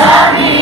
Amen.